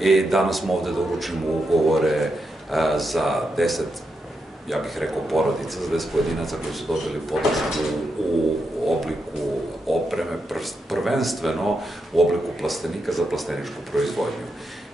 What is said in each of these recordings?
I danas smo ovde da uručimo ugovore za 10 ja bih rekao porodica, za 10 pojedinaca koji su dobili podršku u obliku opreme, prvenstveno u obliku plastenika za plasteničku proizvodnju.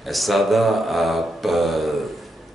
E sada,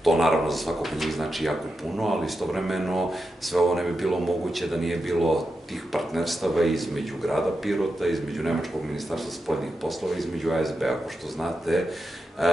To naravno za svakog njih znači jako puno, ali istovremeno sve ovo ne bi bilo moguće da nije bilo tih partnerstava između grada Pirota, između Nemačkog ministarstva spoljnih poslova, između ASB, ako što znate, e,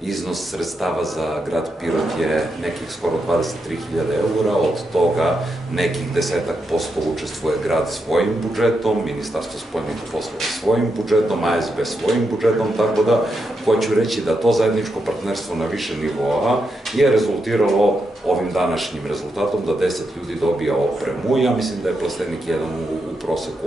iznos sredstava za grad Pirot je nekih skoro 23.000 eura, od toga nekih desetak posto učestvuje grad svojim budžetom, Ministarstvo spoljnih poslova svojim budžetom, ASB svojim budžetom, tako da hoću reći da to zajedničko partnerstvo na više nivoa je rezultiralo ovim današnjim rezultatom da 10 ljudi dobija opremu. Ja mislim da je plastenik jedan u, u proseku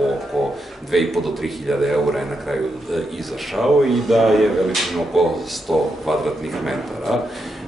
oko 2,5 do 3.000 eura je na kraju e, izašao i da je veličina oko 100 kvadratnih metara.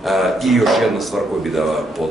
E, I još jedna stvar koju bi da pod,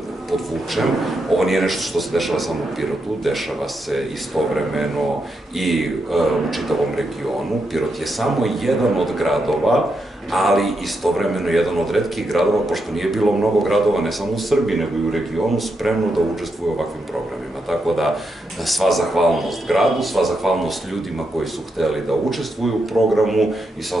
podvučem, ovo nije nešto što se dešava samo u Pirotu, dešava se istovremeno i e, u čitavom regionu. Pirot je samo jedan od gradova ali istovremeno jedan od redkih gradova, pošto nije bilo mnogo gradova, ne samo u Srbiji, nego i u regionu, spremno da učestvuju u ovakvim programima. Tako da, sva zahvalnost gradu, sva zahvalnost ljudima koji su hteli da učestvuju u programu i sva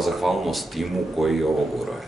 zahvalnost timu koji ovo guruje.